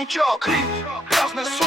нічого крім бізнесу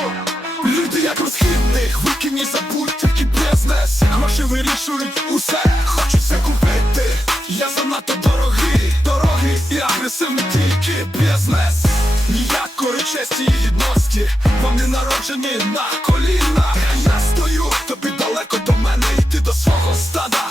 Люди як розхідних, викині забудь тільки бізнес. Гроші вирішують усе, хочу все купити. Я занадто дорогий, дорогий і агресивний тільки бізнес. Ніякої честі і гідності, вони народжені на колінах Я стою, тобі далеко до мене йти до свого стада.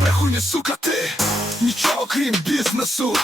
Брехуні, сука, ти, нічого крім бізнесу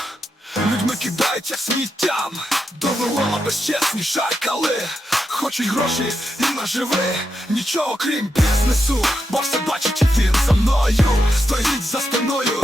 Людьми кидають як сміттям. Довело безчесні шакали Хочуть гроші і наживи. Нічого крім бізнесу. Бо все бачить і він за мною. Стоїть за спиною.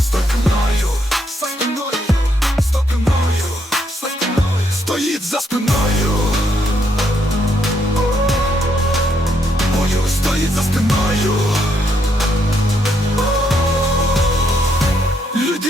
Стой мною За спиною. Спиною. Стоїть за спиною. Бою стоїть за спиною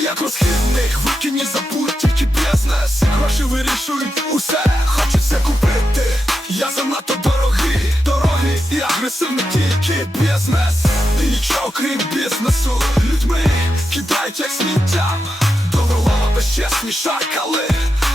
Як розхідних, викині забудь тільки бізнес Гроші вирішують усе, хочуть все купити. Я занадто дорогий, дорогий і агресивний тільки бізнес. І нічого крім бізнесу Людьми кидають як сміттям Довело безчесні шакали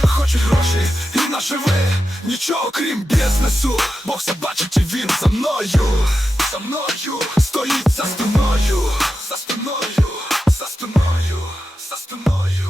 Хочуть гроші і наживи. Нічого крім бізнесу. Бог все бачить і він за мною. За мною стоїть за спиною. За спиною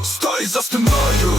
Стоїть за спиною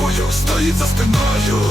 Бою стоїть за спиною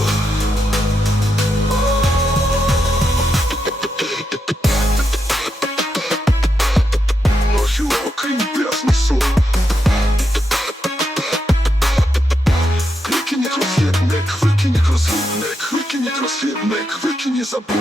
Ночью окрім бізнесу Викинь розхідник, викинь розхідник, викинь розхідник, викинь забудь,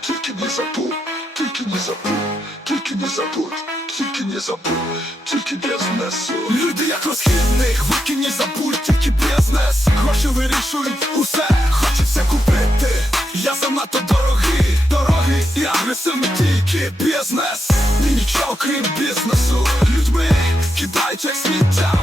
тільки не забудь, тільки не забудь, тільки не забудь, тільки не забудь, тільки бізнесу. Люди як розхідник, викинь забудь, тільки бізнес. Гроші вирішують усе, хочуть все купити. Я занадто дорогий, дорогий і агресивний тільки бізнес. І нічого крім бізнесу. Людьми кидають як сміттям.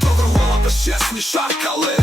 Добровола безчесні шакали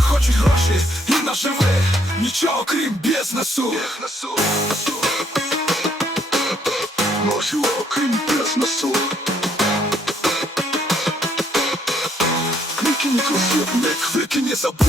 Хочуть гроші і наживи Нічого крім бізнесу Бізнесу Нічого крім бізнесу Викинь розхідник, викинь не забудь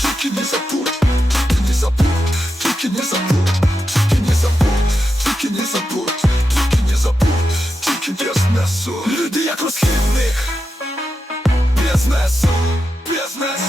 Тільки не забудь, тільки не забудь Тільки не забудь, тільки не забудь Тільки не забудь, тільки не забудь Тільки бізнесу Люди як розхідник Бізнесу, бізнес,